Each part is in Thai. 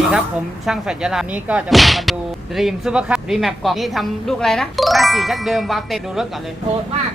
ดีครับ ผมช่างแฟดยาลานี้ก็จะพามาดูรีมซูเปอร์คัพรีแมปกล่องนี่ทำลูกอะไรนะค่าสี่ชักเดิมวาล์วเต็มดูรถก่อนเลยโหดมาก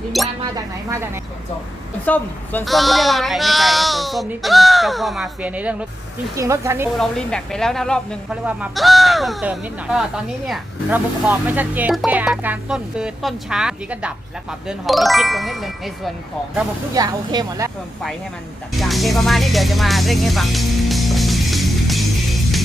ทีมงานมาจากไหนมาจากไหนส่วนส้มส้มส่วนส้มนี่จะลายไม่ไกลส่วนส้มนี่เป็นเจ้าพ่อมาเฟียในเรื่องรถจริง ๆ รถคันนี้เรารีแมปไปแล้วนะรอบหนึ่งเขาเรียกว่ามาปรับแต่งเพิ่มเติมนิดหน่อยก็ตอนนี้เนี่ยระบบขอบไม่ชัดเจนแก้อาการต้นคือต้นช้าทีก็ดับ และปรับเดินหอบไม่ชิดลงนิดนึงในส่วนของระบบทุกอย่างโอเคหมดแล้วเพิ่มไฟให้มันจัดจ้านโอเคประมาณนี้เดี๋ยวจะมาเร่งให้ฟัง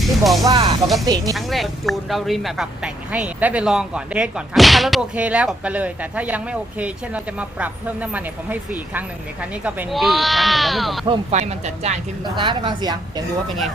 ที่บอกว่าปกตินี่ครั้งแรกจูนเรารีแมปปรับแต่งให้ได้ไปลองก่อนเทสก่อนครับถ้ารถโอเคแล้วจบกันเลย แต่ถ้ายังไม่โอเค เช่นเราจะมาปรับเพิ่มน้ำมันเนี่ยผมให้ฟรีอีกครั้งหนึ่งในคันนี้ก็เป็นดีอีกครั้งหนึ่งแล้วนี่ผมเพิ่มไฟให้มันจัดจ้านขึ้นสตาร์ทได้ฟังเสียงเสียงดูว่าเป็นไง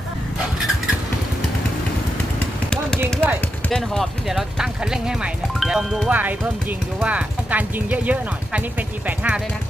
เพิ่มยิงด้วยเดินหอบเดี๋ยวเราตั้งคันเร่งให้ใหม่นะเดี๋ยวลองดูว่าไอ้เพิ่มยิงดูว่าต้องการยิงเยอะๆหน่อยคันนี้เป็น E85 ด้วยนะ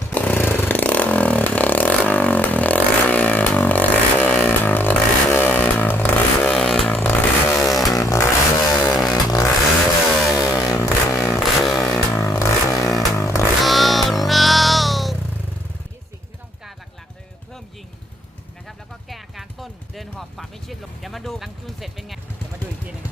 นเดินหอบปรับไม่ชิดลงเดี๋ยวมาดูหลังจูนเสร็จเป็นไงเดี๋ยวมาดูอีกทีหนึง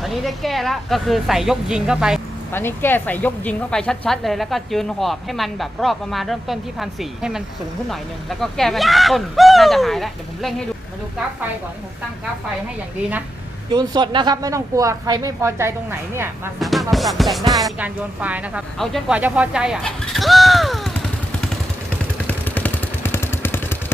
ตอนนี้ได้แก้แล้วก็คือใส่ยกยิงเข้าไป ตอนนี้แก้ใส่ยกยิงเข้าไปชัดๆ เลยแล้วก็จืนหอบให้มันแบบรอบประมาณเริ่มต้นที่พันสี่ให้มันสูงขึ้นหน่อยหนึงแล้วก็แก้ปัญหาต้นน่าจะหายแล้วเดี๋ยวผมเร่งให้ดูมาดูกราฟไฟก่อนที่ผมตั้งกราฟไฟให้อย่างดีนะ จูนสดนะครับไม่ต้องกลัวใครไม่พอใจตรงไหนเนี่ยมาสามารถมาปรับแต่งได้มีการโยนไฟล์นะครับเอาจนกว่าจะพอใจอะ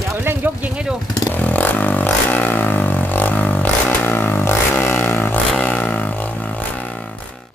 เดี๋ ยวเร่งยกยิงให้ดู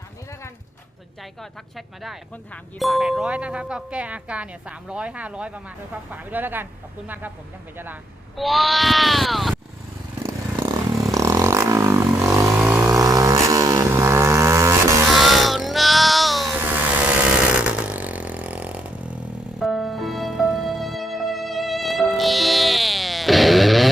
ตามนี้แล้วกัน สนใจก็ทักแชทมาได้ คนถามกี่บาทแปดร้อยนะครับ ก็แก้อาการเนี่ยสามร้อยห้าร้อยประมาณเลยครับฝากไปด้วยแล้วกัน ขอบคุณมากครับผมยังเป็นจราว้าว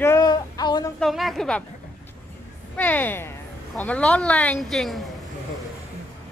คือเอาตรงๆน้าคือแบบแม่ของมันร้อนแรงจริง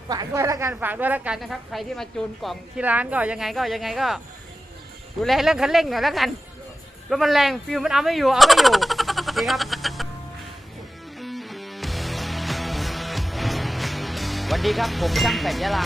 ฝากด้วยแล้วกันฝากด้วยแล้วกันนะครับ ใครที่มาจูนกล่องที่ร้านก็ยังไงก็ยังไงก็ ดูแลเรื่องคันเร่งหน่อยแล้วกันรถมันแรงฟิวมันเอาไม่อยู่เอาไม่อยู่จริงครับสวัสดีครับผมช่างแสนยะลา